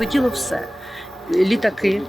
летіло все. Літаки.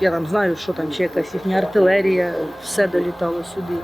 Я там знаю, що там ще якась їхня артилерія, все долітало сюди.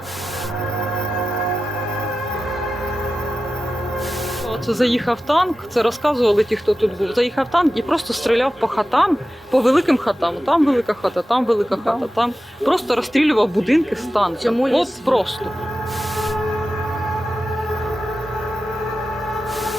Це заїхав танк, це розказували ті, хто тут був. Заїхав танк і просто стріляв по хатам, по великим хатам. Там велика хата, там велика хата, там просто розстрілював будинки з танком. Цьому От просто.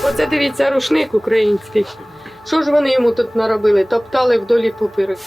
Оце дивіться рушник український. Що ж вони йому тут наробили? Топтали вдолі поперек.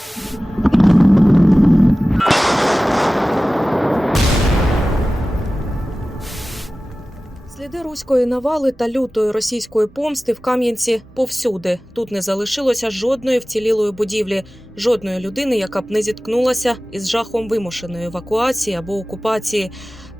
Сліди руської навали та лютої російської помсти в Кам'янці повсюди. Тут не залишилося жодної вцілілої будівлі, жодної людини, яка б не зіткнулася із жахом вимушеної евакуації або окупації.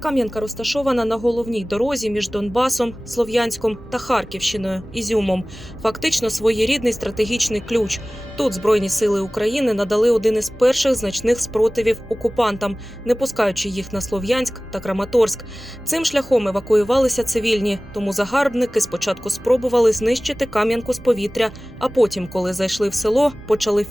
Кам'янка розташована на головній дорозі між Донбасом, Слов'янськом та Харківщиною Ізюмом. Фактично своєрідний стратегічний ключ. Тут Збройні сили України надали один із перших значних спротивів окупантам, не пускаючи їх на Слов'янськ та Краматорськ. Цим шляхом евакуювалися цивільні, тому загарбники спочатку спробували знищити Кам'янку з повітря, а потім, коли зайшли в село, почали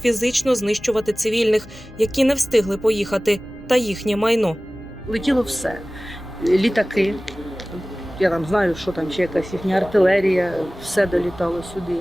фізично знищувати цивільних, які не встигли поїхати, та їхнє майно. Летіло все. Літаки. Я там знаю, що там ще якась їхня артилерія, все долітало сюди.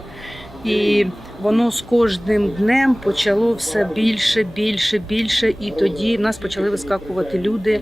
І воно з кожним днем почало все більше, більше, більше. І тоді нас почали вискакувати люди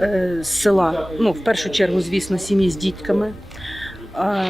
е, з села. Ну, в першу чергу, звісно, сім'ї з дітками. А,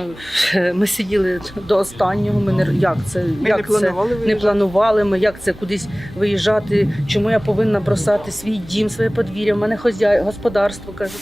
ми сиділи до останнього. Ми не як це як не це? планували не планували ми, як це кудись виїжджати, чому я повинна бросати свій дім, своє подвір'я, в мене хозяй, господарство кажуть.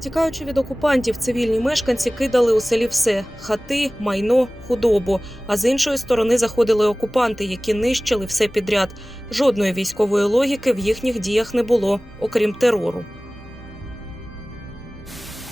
Тікаючи від окупантів, цивільні мешканці кидали у селі все хати, майно, худобу. А з іншої сторони заходили окупанти, які нищили все підряд. Жодної військової логіки в їхніх діях не було, окрім терору.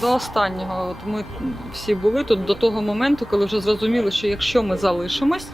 До останнього, от ми всі були тут до того моменту, коли вже зрозуміли, що якщо ми залишимось,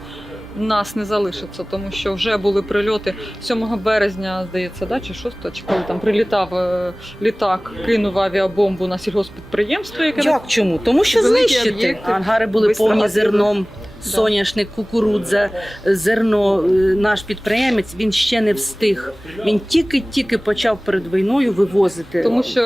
нас не залишиться, тому що вже були прильоти 7 березня, здається, да, чи 6, чи коли там прилітав е, літак, кинув авіабомбу на сільгоспідприємство, яке Як чому? Тому що Великі знищити. об'єкти Ангари були бистро повні зерном. Соняшник, кукурудза, зерно. Е, Наш підприємець він ще не встиг. Він тільки-тільки почав перед війною вивозити. тому що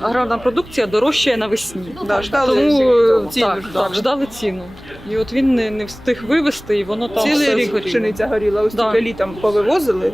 аграрна продукція дорожчає навесні. Да, ждали Тому е, ціну так, ждали. так, ждали ціну. І от він не, не встиг вивезти, і воно там Цілий рік пшениця горіла, ось Да. тільки літом повивозили.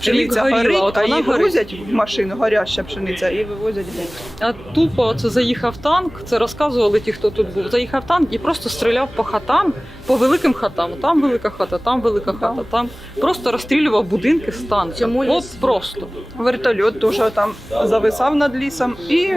Пшениця горіла, горить, от а вона її горить. грузять в машину, горяща пшениця, і вивозять геть. А тупо це заїхав танк, це розказували ті, хто тут був. Заїхав танк і просто стріляв по хатам, по великим хатам. Там велика хата, там велика хата, там просто розстрілював будинки з є От просто. Вертольот теж там зависав над лісом і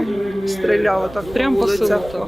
стріляв отак Прям по по селу,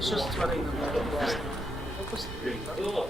по так. хатах.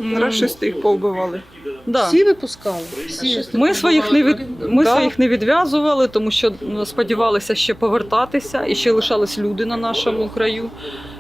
М, їх повбивали. Да. Всі випускали. Всі. Ми своїх не від ми Да. своїх не відв'язували, тому що ну, сподівалися ще повертатися, і ще лишались люди на нашому краю.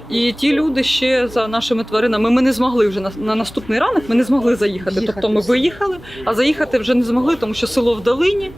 І ті люди ще за нашими тваринами. Ми не змогли вже на, на наступний ранок. Ми не змогли заїхати. Їхати Тобто ми виїхали, а заїхати вже не змогли, тому що село в долині,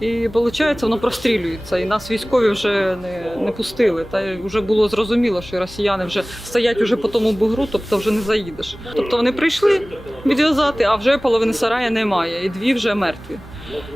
і виходить, воно прострілюється. І нас військові вже не, не пустили. Та вже було зрозуміло, що росіяни вже стоять уже по тому бугру, тобто вже не заїдеш. Тобто вони прийшли відв'язати, а вже половини сарая немає, і дві вже мертві.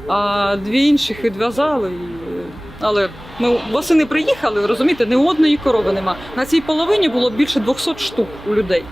А дві інших відв'язали. І... Але ми восени приїхали, розумієте, ні одної корови нема. На цій половині було більше 200 штук у людей.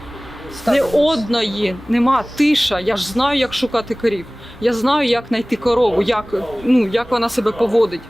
Ні одної нема тиша. Я ж знаю, як шукати корів. Я знаю, як знайти корову, як, ну, як вона себе поводить.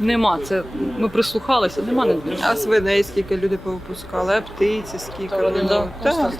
Нема. Це ми прислухалися, нема не А свиней скільки люди повипускали, а птиці скільки. вони, Ну, да, так.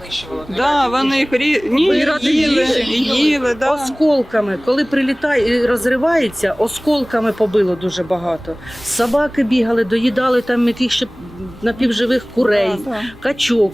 Да, вони їх рі... Ні, І ради їли, їжі. їли, да. Осколками, коли прилітає і розривається, осколками побило дуже багато. Собаки бігали, доїдали там яких ще напівживих курей, Да, да. качок.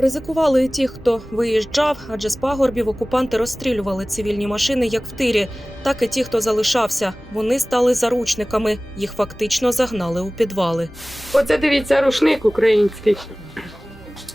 Ризикували ті, хто виїжджав, адже з пагорбів окупанти розстрілювали цивільні машини як в тирі, так і ті, хто залишався. Вони стали заручниками, їх фактично загнали у підвали. Оце дивіться рушник український.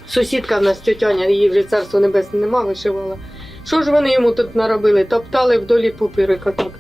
Сусідка в нас тьотяня, її вже царство небесне нема, вишивала. Що ж вони йому тут наробили? Топтали вдолі пупирика так.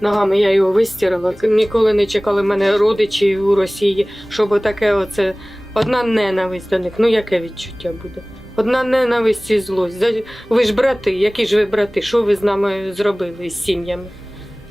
Ногами я його вистирала. Ніколи не чекали мене родичі у Росії, щоб отаке оце одна ненависть до них. Ну яке відчуття буде? Одна ненависть і злость. Ви ж брати, які ж ви брати? Що ви з нами зробили з сім'ями?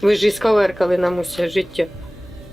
Ви ж ісковеркали нам усе життя.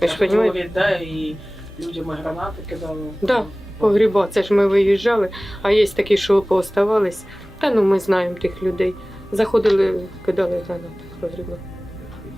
Ви ж розумієте? Да, і людям гранати кидали. Да. Погріба, це ж ми виїжджали, а є такі, що пооставались. Та ну ми знаємо тих людей. Заходили, кидали гранати погріба.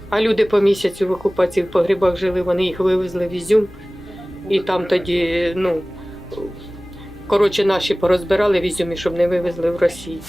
А люди по місяцю в окупації в погрібах жили, вони їх вивезли в Ізюм. І там тоді, ну, коротше, наші порозбирали в Ізюмі, щоб не вивезли в Росію.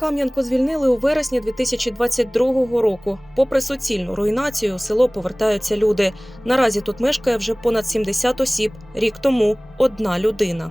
Кам'янку звільнили у вересні 2022 року. Попри суцільну руйнацію, у село повертаються люди. Наразі тут мешкає вже понад 70 осіб. Рік тому одна людина.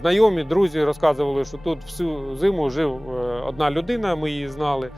Знайомі, друзі розказували, що тут всю зиму жив е, одна людина, ми її знали.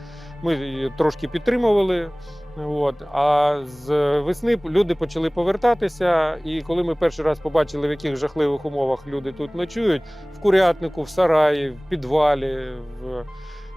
Ми трошки підтримували. От. А з весни люди почали повертатися. І коли ми перший раз побачили, в яких жахливих умовах люди тут ночують, в курятнику, в сараї, в підвалі, в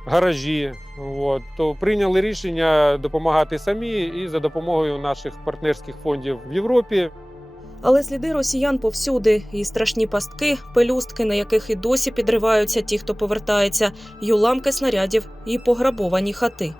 гаражі, от, то прийняли рішення допомагати самі і за допомогою наших партнерських фондів в Європі Але сліди росіян повсюди, і страшні пастки, пелюстки, на яких і досі підриваються ті, хто повертається, й уламки снарядів, і пограбовані хати.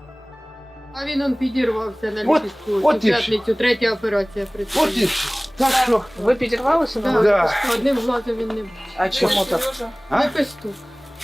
А він он підірвався на От- ліпістку. от п'ятницю, третя операція От і все. Так що, Ви підірвалися на Да. Да. Одним глазом він не був. А чому так? А? Лепесток.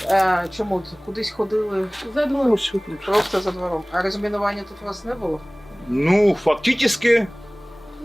А, чому кудись ходили За ну, тут? просто за двором? А розмінування тут у вас не було? Ну, фактично,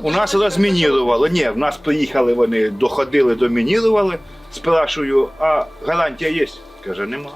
у нас розмінірували. Ні, в нас приїхали вони, доходили, домінірували. Спрашую, а гарантія є? Каже, нема.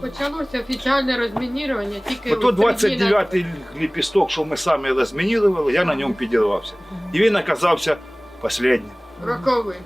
Почалося офіціальне розмінірування тільки Ото 29-й ліпісток, що ми самі розмінірували, я на ньому підірвався. І він оказався останнім. так сказати.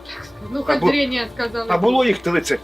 Ну, хоч А бу- зрення сказали. А було їх 35.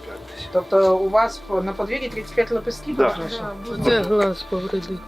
Тобто у вас по- на подвір'ї 35 лепестків Да. Да, Це глаз повредив.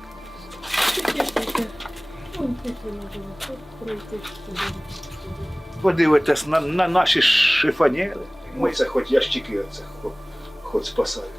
Подивитесь на, на наші шифонєри. Ми це хоч ящики оце, хоч, хоч спасають.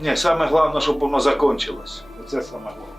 Ні, саме головне, щоб воно закінчилось. Оце саме головне.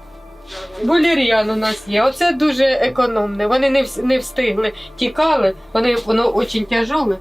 Валеріан у нас є. Оце дуже економне. Вони не, вс- не встигли, тікали, вони, воно дуже тяжоле.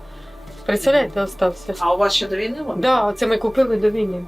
Представляєте, остався. А у вас ще до війни воно? Да, оце ми купили до війни.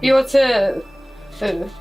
І оце,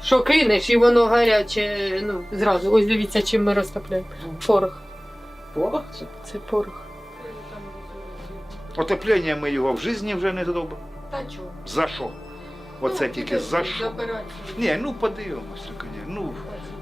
що кинеш, і воно гаряче, ну, зразу. Ось дивіться, чим ми розтопляємо. Порох. Порох? Це Це порох. Отеплення ми його в житті вже не зробимо. Та чого? За що? Оце тільки за що? Ні, ну подивимося, коні. Ну,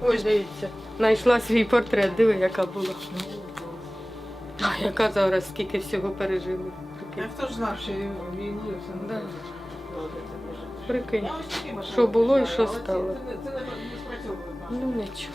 Ось дивіться. Знайшла свій портрет, диви, яка була. А яка зараз, скільки всього пережили. Я Прикинь. хто ж знав, що війну і все Да. Прикинь. Що було і що стало. Це не- це не спрацьовує. Ну нічого.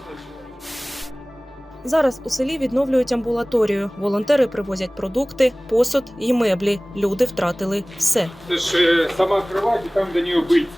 Зараз у селі відновлюють амбулаторію. Волонтери привозять продукти, посуд і меблі. Люди втратили все. Це ж е, сама кровать, і там до нього бильця.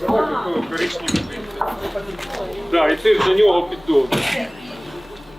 Кровать такого коричневого. Да, і це ж до нього піддон.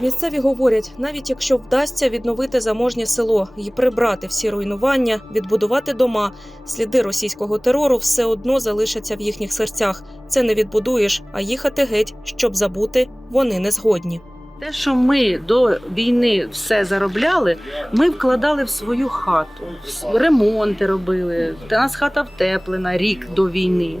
Місцеві говорять, навіть якщо вдасться відновити заможнє село і прибрати всі руйнування, відбудувати дома, сліди російського терору все одно залишаться в їхніх серцях. Це не відбудуєш, а їхати геть, щоб забути, вони не згодні. Те, що ми до війни все заробляли, ми вкладали в свою хату. Ремонти робили. Та нас хата втеплена рік до війни.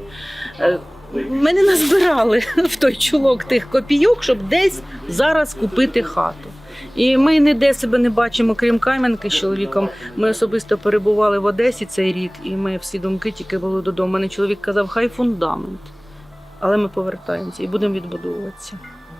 Ми не назбирали в той чулок тих копійок, щоб десь зараз купити хату. І ми ніде себе не бачимо, крім Кам'янки з чоловіком. Ми особисто перебували в Одесі цей рік, і ми всі думки тільки були додому. Мене чоловік казав, хай фундамент. Але ми повертаємося і будемо відбудовуватися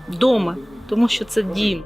вдома, тому що це дім.